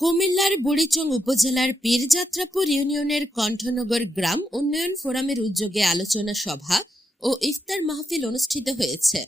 কুমিল্লার বুড়িচং উপজেলার পীরযাত্রাপুর ইউনিয়নের কণ্ঠনগর গ্রাম উন্নয়ন ফোরামের উদ্যোগে আলোচনা সভা ও ইফতার মাহফিল অনুষ্ঠিত হয়েছে।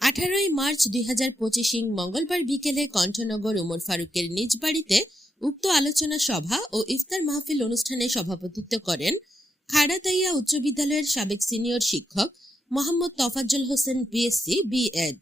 আঠারোই মার্চ দুই হাজার পঁচিশিং মঙ্গলবার বিকেলে কণ্ঠনগর উমর ফারুকের নিজ বাড়িতে উক্ত আলোচনা সভা ও ইফতার মাহফিল অনুষ্ঠানে সভাপতিত্ব করেন খাড়াতাইয়া উচ্চ বিদ্যালয়ের সাবেক সিনিয়র শিক্ষক মোহাম্মদ তফাজ্জল হোসেন বিএসসি, বিএড।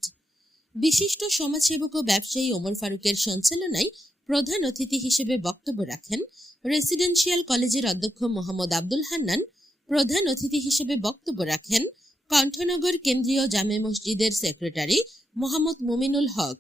বিশিষ্ট সমাজসেবক ও ব্যবসায়ী ওমর ফারুকের সঞ্চালনায় প্রধান অতিথি হিসেবে বক্তব্য রাখেন রেসিডেন্সিয়াল কলেজের অধ্যক্ষ মোহাম্মদ আব্দুল হান্নান। প্রধান অতিথি হিসেবে বক্তব্য রাখেন কণ্ঠনগর কেন্দ্রীয় জামে মসজিদের সেক্রেটারি মোহাম্মদ মুমিনুল হক।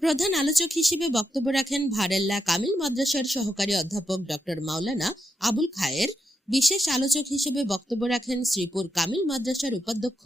প্রধান আলোচক হিসেবে বক্তব্য রাখেন ভারেল্লা কামিল মাদ্রাসার সহকারী অধ্যাপক ডক্টর মাওলানা আবুল খায়ের। বিশেষ আলোচক হিসেবে বক্তব্য রাখেন শ্রীপুর কামিল মাদ্রাসার উপাধ্যক্ষ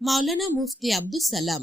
মাওলানা মুফতি আব্দুস সালাম।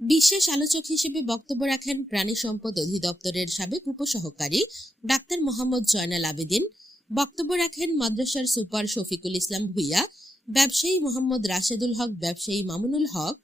বিশেষ আলোচক হিসেবে বক্তব্য রাখেন প্রাণী সম্পদ অধিদপ্তরের সাবেক উপসহকারী ডাক্তার মোহাম্মদ জয়নাল আবেদিন, বক্তব্য রাখেন মাদ্রাসার সুপার শফিকুল ইসলাম ভুইয়া, ব্যবসায়ী মোহাম্মদ রাশেদুল হক, ব্যবসায়ী মামুনুল হক,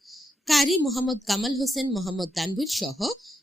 কারি মোহাম্মদ কামাল হোসেন, মোহাম্মদ তানভীর সহ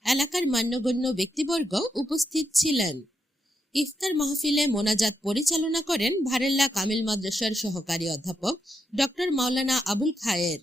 এলাকার মান্যগণ্য ব্যক্তিবর্গ উপস্থিত ছিলেন। ইফতার মাহফিলে মোনাজাত পরিচালনা করেন ভারেল্লা কামিল মাদ্রাসার সহকারী অধ্যাপক ডক্টর মাওলানা আবুল খায়ের।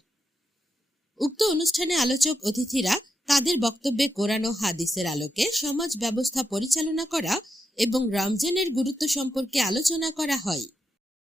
উক্ত অনুষ্ঠানে আলোচক অতিথিরা তাদের বক্তব্যে কোরআন ও হাদিসের আলোকে সমাজ ব্যবস্থা পরিচালনা করা এবং রমজানের গুরুত্ব সম্পর্কে আলোচনা করা হয়।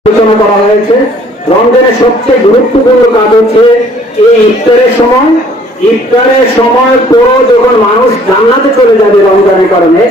আলোচনা রমজানের সবচেয়ে গুরুত্বপূর্ণ কাজ হচ্ছে এই ইফতারের সময়। ইফতারের সময় পরও যখন মানুষ জান্নাতে চলে যাবে রমজানের কারণে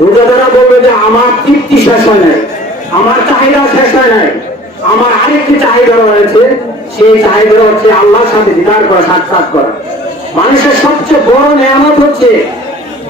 রোজাদারা বলবে যে আমার তৃপ্তি শেষ হয় নাই, আমার চাহিদা শেষ হয় নাই, আমার আরেকটি চাহিদা রয়েছে সেই চাহিদা হচ্ছে আল্লাহর সাথে দিদার করা, সাক্ষাৎ করা। মানুষের সবচেয়ে বড় নিয়ামত হচ্ছে,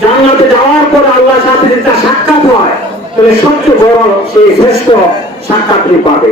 জান্নাতে যাওয়ার পর আল্লাহর সাথে যদি তার সাক্ষাৎ হয়, তাহলে সবচেয়ে বড় সেই শ্রেষ্ঠ সাক্ষাৎটি পাবে।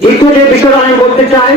দ্বিতীয় যে বিষয়টা আমি বলতে চাই,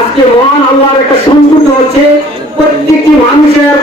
আজকে মহান আল্লাহর একটা সৌন্দর্য হচ্ছে, প্রত্যেকটি মানুষের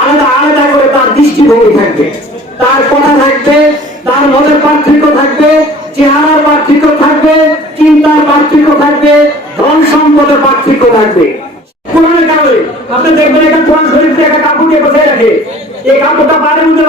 আলাদা আলাদা করে তার দৃষ্টিভঙ্গি থাকবে। তার কথা থাকবে থাকবে। কোরআনের কারণে আপনি দেখবেন একটা কোরআন শরীফ দিয়ে একটা কাপড় দিয়ে বসে রাখে এই কাপড়টা পায়ের মধ্যে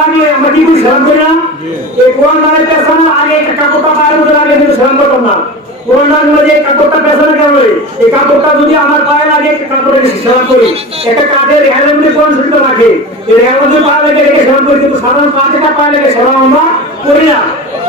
পায়ে লাগে কাপড়ে করি না।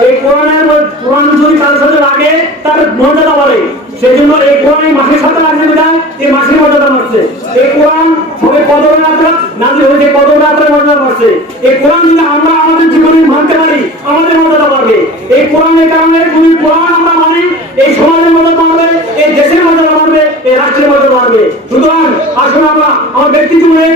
এই কোরআনের কোরআন যদি কারোর সাথে লাগে তার মর্যাদা বাড়ে সেই জন্য এই কোরআন এই মাসের সাথে লাগছে বিধায় এই মাসের মর্যাদা বাড়ছে। এই কোরআন সবে কদর রাত্রা নাজিল হয়েছে কদর রাত্রে মর্যাদা বাড়ছে। এই কোরআন যদি আমরা আমাদের জীবনে মানতে পারি, আমাদের মর্যাদা বাড়বে। এই কোরআনের কারণে যদি কোরআন আমরা মানি, এই সমাজের মর্যাদা বাড়বে, এই দেশের মর্যাদা বাড়বে, এই রাষ্ট্রের মর্যাদা বাড়বে। সুতরাং আসুন আমরা, আমার ব্যক্তি জীবনে,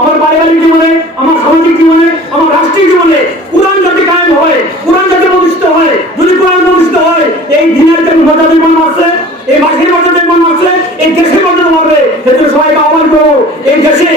আমার পারিবারিক জীবনে, আমার সামাজিক জীবনে, আমার রাষ্ট্রীয় জীবনে কোরআন যাতে কায়েম হয় কোরআন যাতে প্রতিষ্ঠিত হয় যদি কোরআন প্রতিষ্ঠিত হয় এই দিনের যে মর্যাদা মন আছে এই মাসের মর্যাদা মন আছে এই দেশের মর্যাদা বাড়বে সেজন্য সবাইকে আহ্বান করব এই দেশে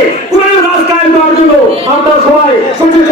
রাজ কায়েম করার জন্য আপনারা সবাই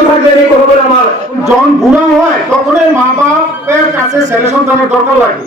থাকবেন এই আমার যখন বুড়া হয় তখনই মা বাপের কাছে ছেলে সন্তানের দরকার লাগে।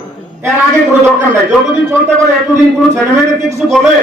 এর আগে কোনো দরকার নাই। যতদিন চলতে পারে, এতদিন কোনো ছেলে মেয়েদেরকে কিছু বলে?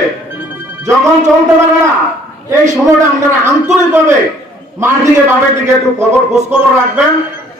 যখন চলতে পারে না, এই সময়টা আপনারা আন্তরিক ভাবে মার দিকে, বাপের দিকে একটু খবর খোঁজ খবর রাখবেন।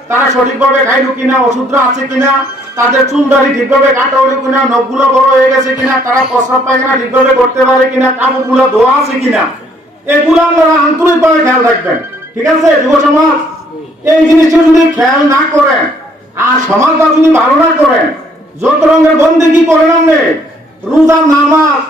তারা সঠিকভাবে খাইলো কিনা, ওষুধটা আছে কিনা তাদের চুল দাড়ি ঠিকভাবে কাটা হলো কিনা, নখগুলো বড় হয়ে গেছে কিনা, তারা প্রস্রাব পায়খানা ঠিকভাবে করতে পারে কিনা, কাপড়গুলো ধোয়া আছে কিনা, এগুলো আপনারা আন্তরিকভাবে খেয়াল রাখবেন, ঠিক আছে, যুব সমাজ? এই জিনিসটা যদি খেয়াল না করেন, আর সমাজটা যদি ভালো না করেন, যত রঙের বন্দি কি করেন আপনি রোজা নামাজ,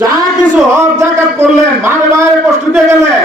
যা কিছু হক জাকাত করলেন মারে বাইরে কষ্ট দিয়ে গেলেন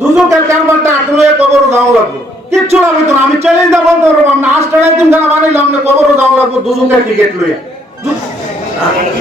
দুজকের কারবারটা আটলে কবর যাওয়া লাগবে। কিচ্ছু লাগবে তো আমি চ্যালেঞ্জ দেবো করব আমরা আষ্টটা দিন গানা বানাইলাম না কবর যাওয়া লাগবে দুজকের টিকিট লইয়া।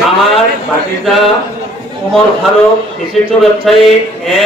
আমার বাতিজা ওমর ফারুক, বিশিষ্ট ব্যবসায়ী,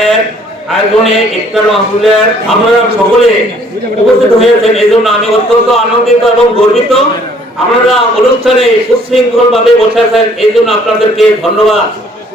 এক আয়োজনে আপনারা সকলে উপস্থিত হয়েছেন। এই জন্য আমি অত্যন্ত আনন্দিত এবং গর্বিত। আপনারা অনুষ্ঠানে সুশৃঙ্খল ভাবে বসে আছেন। এই জন্য আপনাদেরকে ধন্যবাদ।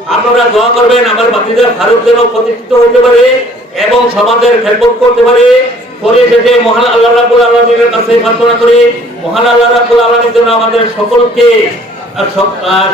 আপনারা দোয়া করবেন, আমার বাতিজা ফারুক যেন প্রতিষ্ঠিত হতে পারে এবং সমাজের খেদমত করতে পারে। পরিশেষে মহান আল্লাহ রাবুল আলমীর কাছে প্রার্থনা করি, মহান আল্লাহ রাবুল আলমীর জন্য আমাদের সকলকে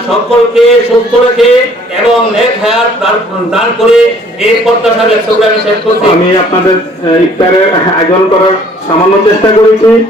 সকলকে সুস্থ রেখে এবং নেক হায়াত দান- করে এই প্রত্যাশা ব্যক্ত করে আমি শেষ করছি। আমি আপনাদের ইফতারের আয়োজন করার সামান্য চেষ্টা করেছি।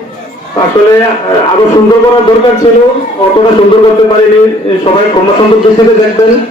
আসলে আরও সুন্দর করার দরকার ছিল, অতটা সুন্দর করতে পারিনি। সবাই ক্ষমতাসন্তর দৃষ্টিতে দেখবেন।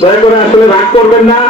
দয়া করে আসলে রাগ করবেন না।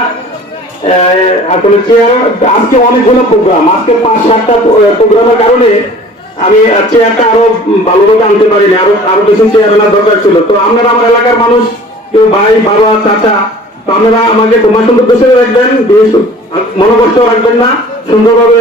আসলে চেয়ার আজকে অনেকগুলো প্রোগ্রাম আজকে পাঁচ, সাতটা প্রোগ্রামের কারণে আমি চেয়ারটা আরও ভালোভাবে আনতে পারিনি, আরও আরও বেশি চেয়ার আনার দরকার ছিল। তো আপনারা আমার এলাকার মানুষ, কেউ ভাই, বাবা, চাচা, তো আপনারা আমাকে তোমার সুন্দর দেশে রাখবেন মনোকষ্ট রাখবেন না, সুন্দরভাবে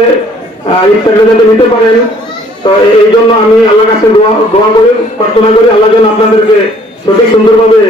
ইফতারটা যাতে নিতে পারেন। তো এই জন্য আমি আল্লাহ কাছে দোয়া দোয়া করি, প্রার্থনা করি, আল্লাহ যেন আপনাদেরকে সঠিক সুন্দরভাবে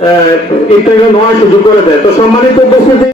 আহ, ইফতারটা নেওয়ার সুযোগ করে দেয় তো সম্মানিত উপস্থিতি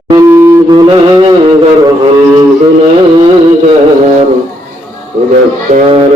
غفار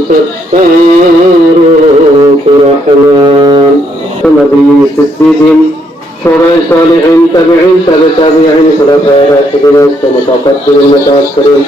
ستار رحمن نبي صديق شرع صالحين تبعين تبع تابعين خلفاء راشدين متقدمين متأخرين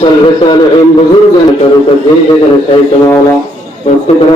سلف صالحين بزرگان کرو تجھیل جن شیط مولا প্রত্যেকের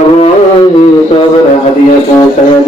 সবর হাদিয়া পৌঁছায়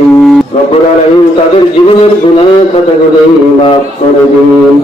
রব্বুল আলামিন তাদের জীবনের গুনাহ খাতাগুলো মাফ করে দিন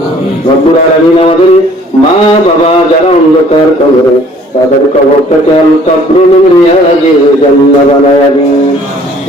রব্বুল আলামিন আমাদের মা বাবা যারা অন্ধকার কবরে তাদের কবরটাকে আল কবরুল রিয়াজিল জান্নাহ বানায় দিন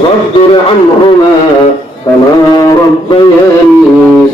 রব্বুর আনহুমা কামা রব্বায়ানি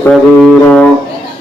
সগীরা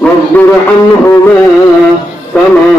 রব্বুর আনহুমা كما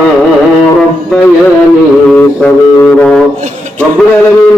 ربياني صغيرا রব্বুল আলমিন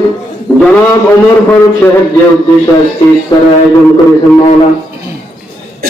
জনাব ওমর ফারুক সাহেব যে উদ্দেশ্য আজকে ইফতারের আয়োজন করেছেন মাওলা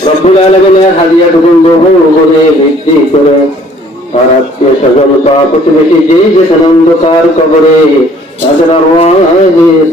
রব্বুল আলমিনের হাজিয়া টুকুন বহু উপরে ভিত্তি করে আর আত্মীয় স্বজন তা প্রতিবেশী যেই যে অন্ধকার কবরে তাদের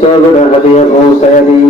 সর্বরা হাজিয়া পৌঁছায় দিন।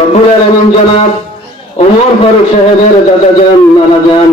রব্বুল আলমিন জনাব ওমর ফারুক সাহেবের দাদা যান, নানা যান,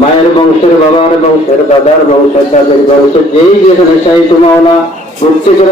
মায়ের বংশের বাবার বংশের দাদার বংশের দাদের বংশের যেই যেখানে সাহিত্য মাওলা প্রত্যেকের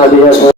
হাদিয়া